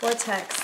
Vortex.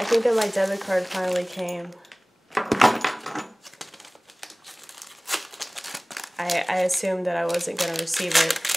I think that my debit card finally came. I, I assumed that I wasn't going to receive it.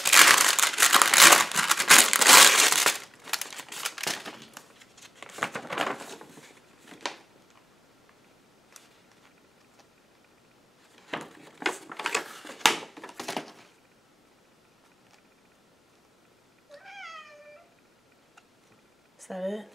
Is that it?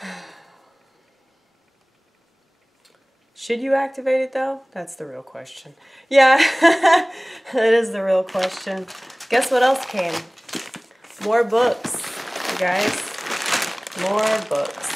Should you activate it though? That's the real question. Yeah, that is the real question. Guess what else came? More books, you guys. More books.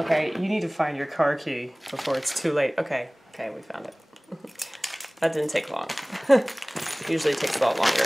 Okay, you need to find your car key before it's too late. Okay, okay, we found it. that didn't take long. Usually takes a lot longer.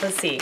Let's see.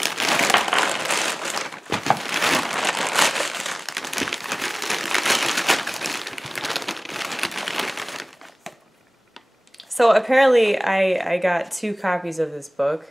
So apparently I, I got two copies of this book.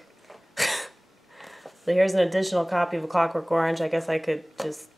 So here's an additional copy of A Clockwork Orange. I guess I could just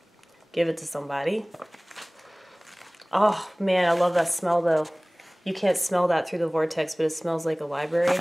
give it to somebody. Oh man, I love that smell though. You can't smell that through the vortex, but it smells like a library.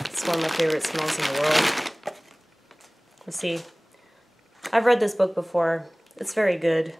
It's one of my favorite smells in the world. Let's see. I've read this book before. It's very good.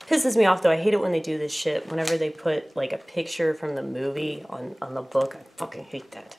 Pisses me off though. I hate it when they do this shit. Whenever they put like a picture from the movie on, on the book, I fucking hate that.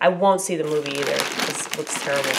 I won't see the movie either. This looks terrible.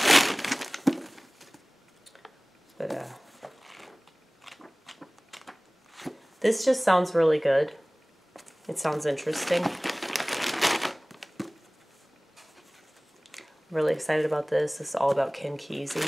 But uh this just sounds really good. It sounds interesting. I'm really excited about this. This is all about Ken Kesey.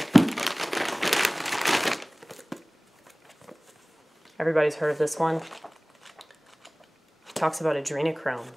Everybody's heard of this one. It talks about adrenochrome.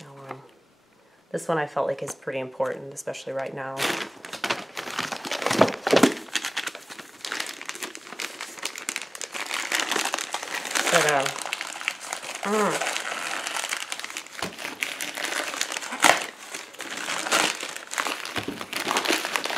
Now, um, this one I felt like is pretty important, especially right now. But, uh, mm.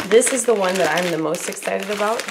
This is the one that I'm the most excited about.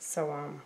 So, um,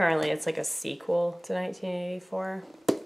apparently it's like a sequel to 1984. But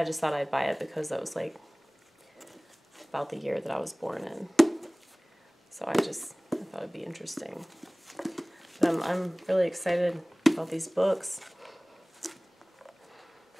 I just thought I'd buy it because that was like about the year that I was born in. So I just I thought it'd be interesting. But I'm, I'm really excited about these books.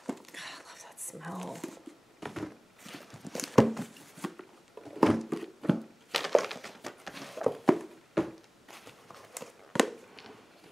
God, I love that smell.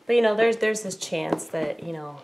But you know, there's there's this chance that you know,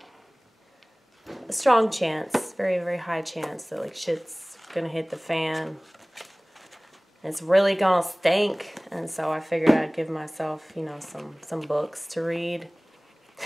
a strong chance, very very high chance that like shit's gonna hit the fan. It's really gonna stink, and so I figured I'd give myself you know some some books to read.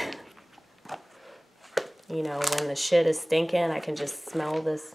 you know, when the shit is stinking, I can just smell this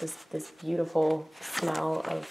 this this beautiful smell of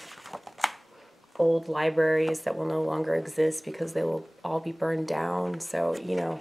old libraries that will no longer exist because they will all be burned down. So, you know,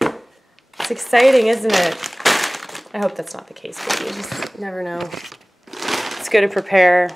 it's exciting, isn't it? I hope that's not the case, but you just never know. It's good to prepare.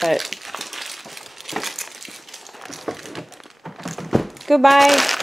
But goodbye.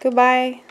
Goodbye.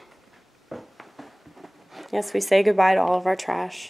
Yes, we say goodbye to all of our trash.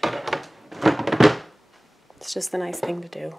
It's just a nice thing to do.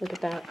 Look at that.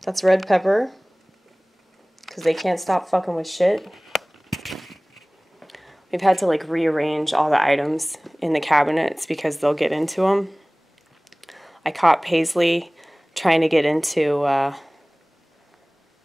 That's red pepper. Because they can't stop fucking with shit. We've had to like rearrange all the items in the cabinets because they'll get into them. I caught Paisley trying to get into uh,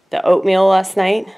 the oatmeal last night.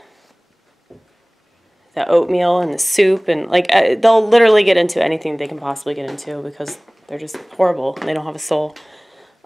The oatmeal and the soup and like uh, they'll literally get into anything they can possibly get into because they're just horrible they don't have a soul.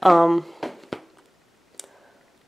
Um,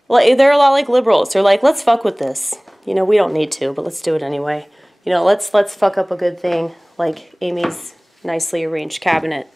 well, they're a lot like liberals. They're like, let's fuck with this. You know, we don't need to, but let's do it anyway. You know, let's let's fuck up a good thing like Amy's nicely arranged cabinet.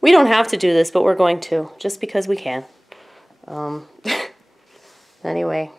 We don't have to do this, but we're going to just because we can. Um, anyway,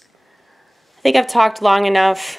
I think I've talked long enough.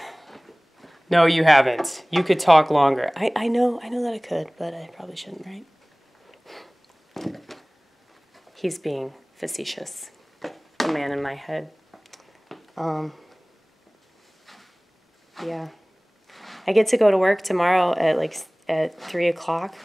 No, you haven't. You could talk longer. I, I know I know that I could, but I probably shouldn't, right? He's being facetious. The man in my head. Um, yeah. I get to go to work tomorrow at like at three o'clock.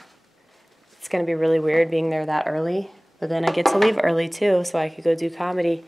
It's gonna be really weird being there that early, but then I get to leave early too, so I could go do comedy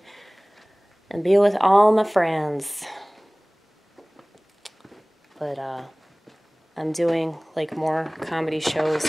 and be with all my friends. But uh, I'm doing like more comedy shows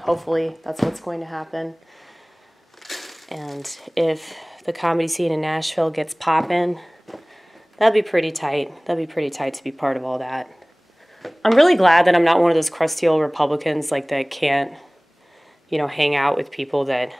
hopefully that's what's going to happen. And if the comedy scene in Nashville gets popping, that'd be pretty tight. That'd be pretty tight to be part of all that. I'm really glad that I'm not one of those crusty old Republicans like that can't, you know, hang out with people that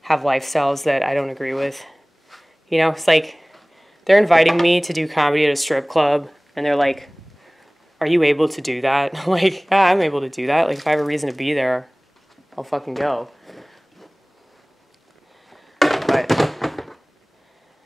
have lifestyles that I don't agree with. You know, it's like they're inviting me to do comedy at a strip club and they're like, Are you able to do that? Like, yeah, I'm able to do that. Like if I have a reason to be there, I'll fucking go. But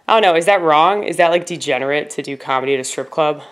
I don't know, is that wrong? Is that like degenerate to do comedy at a strip club?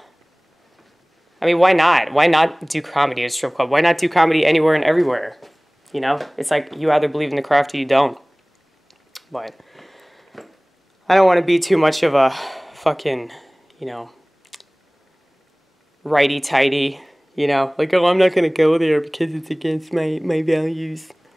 I mean, why not? Why not do comedy at a strip club? Why not do comedy anywhere and everywhere? You know, it's like you either believe in the craft or you don't. But I don't want to be too much of a fucking, you know, righty tighty, you know, like, oh, I'm not going to go there because it's against my, my values.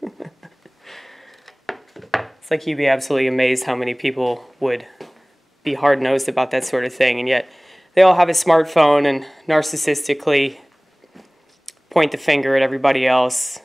it's like you'd be absolutely amazed how many people would be hard nosed about that sort of thing, and yet they all have a smartphone and narcissistically point the finger at everybody else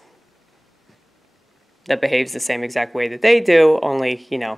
that behaves the same exact way that they do, only, you know,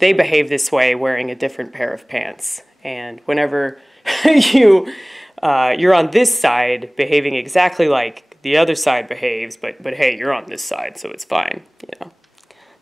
they behave this way wearing a different pair of pants. And whenever you uh, you're on this side behaving exactly like the other side behaves, but but hey, you're on this side, so it's fine. You know,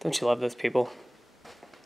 don't you love those people?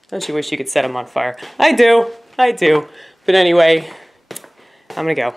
Don't you wish you could set them on fire? I do, I do. But anyway, I'm gonna go.